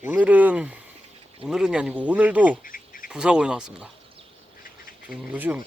오늘은 오늘은이 아니고 오늘도 부사호에 나왔습니다. 좀 요즘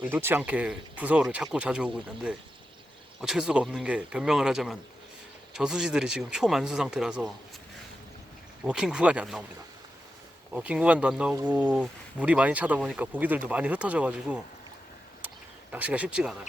의도치 않게 부사호를 자꾸 자주 오고 있는데 어쩔 수가 없는 게 변명을 하자면 저수지들이 지금 초만수 상태라서 워킹 구간이 안 나옵니다. 워킹 구간도 안 나오고 물이 많이 차다 보니까 고기들도 많이 흩어져 가지고 낚시가 쉽지가 않아요.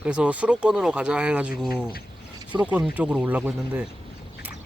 그래서 수로권으로 가자 해가지고 수로권 쪽으로 올라고 했는데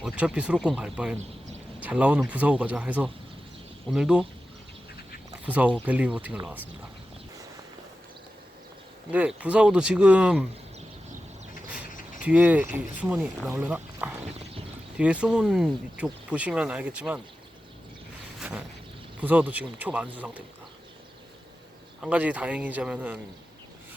어차피 수로권 갈 바엔 잘 나오는 부사호 가자 해서 오늘도 부사호 벨리 보팅을 나왔습니다. 근데 부사호도 지금 뒤에 이 수문이 나올려나? 뒤에 수문 쪽 보시면 알겠지만 네, 부사호도 지금 초만수 상태입니다. 한 가지 다행이자면은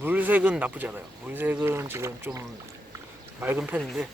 물색은 나쁘지 않아요. 물색은 지금 좀 맑은 편인데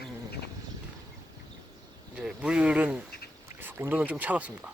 음, 이제 물은 온도는 좀 차갑습니다.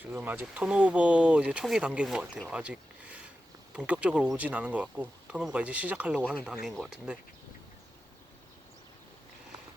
지금 아직 턴오버 이제 초기 단계인 것 같아요. 아직 본격적으로 오진 않은 것 같고 턴오버가 이제 시작하려고 하는 단계인 것 같은데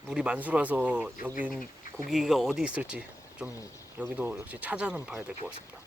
물이 만수라서 여긴 고기가 어디 있을지 좀 여기도 역시 찾아는 봐야 될 것 같습니다.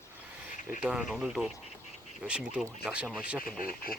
일단 오늘도 열심히 또 낚시 한번 시작해 보겠고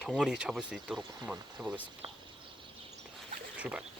덩어리 잡을 수 있도록 한번 해보겠습니다. 출발.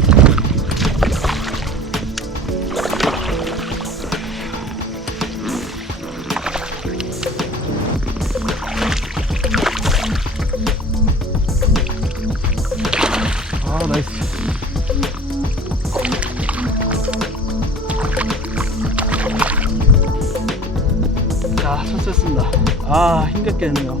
자, 첫째습니다. 아, 힘겹게 했네요.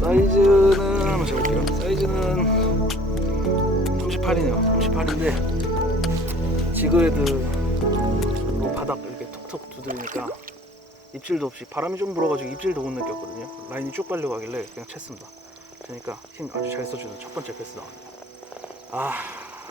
사이즈는 한번 재볼게요. 사이즈는 38이네요. 38인데 지그헤드 뭐 바닥 이렇게 톡톡 두드리니까 입질도 없이 바람이 좀 불어가지고 입질도 못 느꼈거든요. 라인이 쭉 빨려가길래 그냥 챘습니다. 그러니까 힘 아주 잘 써주는 첫 번째 패스 나왔네요. 아,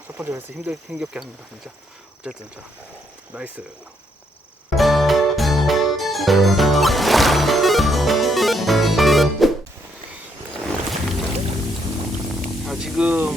첫 번째 패스 힘들, 힘겹게 합니다, 진짜. 어쨌든, 자, 나이스. 지금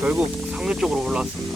결국 상류 쪽으로 올라왔습니다.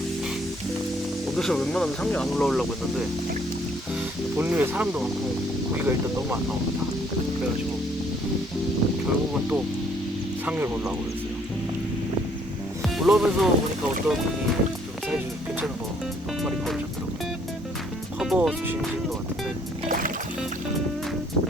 오늘은 웬만하면 상류 안 올라오려고 했는데, 본류에 사람도 많고, 고기가 일단 너무 안 나옵니다. 그래가지고, 결국은 또 상류로 올라오고 그랬어요. 올라오면서 보니까 어떤 분이 좀 사이즈 괜찮은 거한 마리 걸어줬더라고요. 커버 수신지인 것 같은데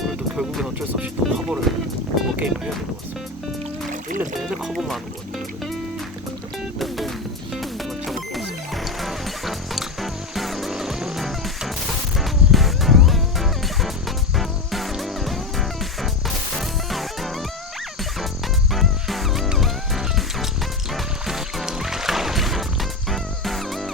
오늘도 결국엔 어쩔 수 없이 또 커버를 커버 게임을 해야 될 것 같습니다. 1년 내내 커버만 하는 것 같아요.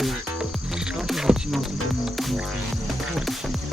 이렇게 깜빡이 지나서 되는 그런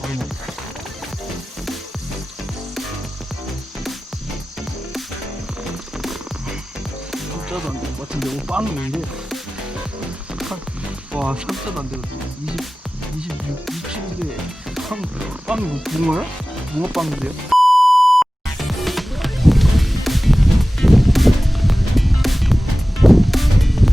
바로 먹 진짜 숫자도 안 되는 것 같은데 오 빵이 있는데 와 3자도 안 되거든 20, 26, 27인데 빵, 빵이 뭐 붕어야? 붕어빵인데요?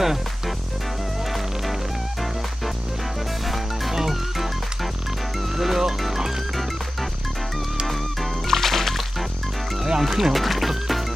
네. 어. 기다려. 아예 안 크네요.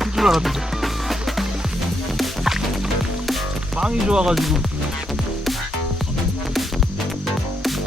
큰줄 알았는데. 빵이 좋아가지고.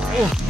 어.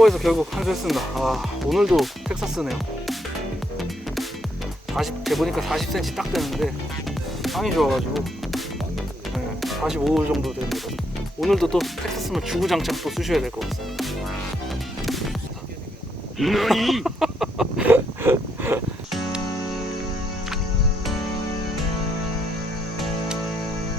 커버에서 결국 한 수 했습니다. 아 오늘도 텍사스네요. 40 재보니까 40cm 딱 되는데 빵이 좋아가지고 네, 45 정도 됩니다. 오늘도 또 텍사스면 주구장창 또 쑤셔야 될 것 같습니다.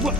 뭐야?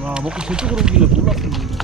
와 먹고 저쪽으로 오길래 몰랐습니다.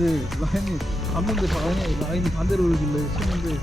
네, 라인이 갔는데 라인이, 라인이 반대로 오길래 치는데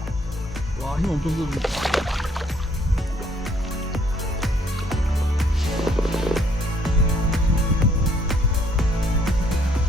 와 힘 엄청 들어요.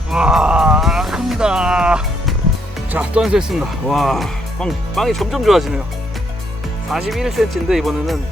와 큽니다. 자 또 한수 했습니다. 와 빵, 빵이 점점 좋아지네요. 41cm인데 이번에는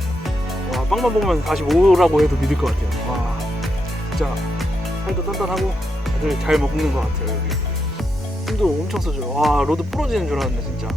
와 빵만 보면 45라고 해도 믿을 것 같아요. 와 진짜 살도 단단하고 애들 잘 먹는 것 같아요 여기. 힘도 엄청 써줘요. 와 로드 부러지는 줄 알았네 진짜.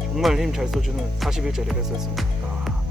정말 힘 잘 써주는 41짜리 레스였습니다. 아.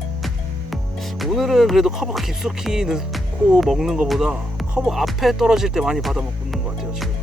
오늘은 그래도 커버 깊숙이 넣고 먹는 것보다 커버 앞에 떨어질 때 많이 받아 먹는 것 같아요 지금.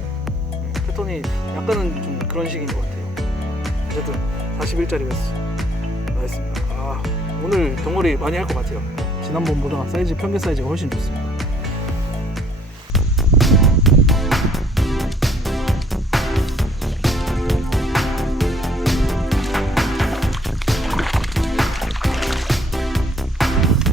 네, 패턴이 약간은 좀 그런 식인 것 같아요. 어쨌든 41짜리 레스 나였습니다. 아 오늘 덩어리 많이 할 것 같아요. 지난번보다 사이즈 평균 사이즈가 훨씬 좋습니다.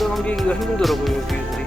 삭자 넘기기가 힘들더라고요, 여기 애들이.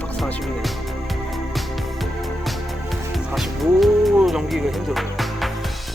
딱 40이네요. 45 넘기기가 힘들어요.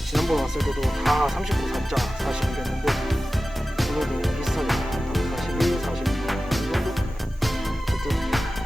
지난번에 왔을 때도 다 39, 4자 40이랬는데 오늘도 비슷하게 41, 42 정도? 어쨌든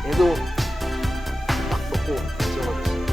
얘도 딱 먹고 들어가겠습니다.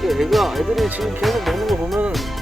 근데 얘가 애들이 지금 계속 먹는 거 보면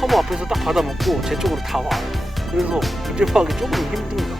커버 앞에서 딱 받아 먹고 제 쪽으로 다 와요. 그래서 문제 파악이 조금 힘듭니다.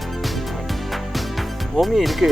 웜이 이렇게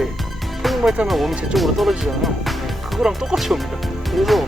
평균 폴링 바이트 하면 웜이 제 쪽으로 떨어지잖아요. 네, 그거랑 똑같이 옵니다. 그래서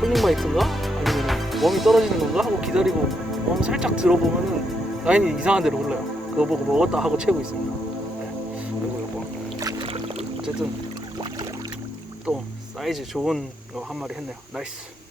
폴링 바이트인가? 아니면 웜이 떨어지는 건가? 하고 기다리고 웜 살짝 들어보면은 라인이 이상한 데로 흘러요. 그거 보고 먹었다 하고 채고 있습니다. 네. 그리고 이거 어쨌든 또 사이즈 좋은 거 한 마리 했네요. 나이스.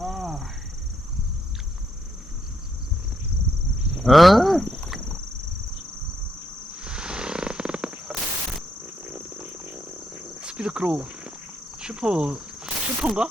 아. 스피드 크로우 슈퍼 슈퍼인가?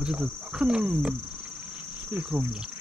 어쨌든 큰 스피드 크로우입니다.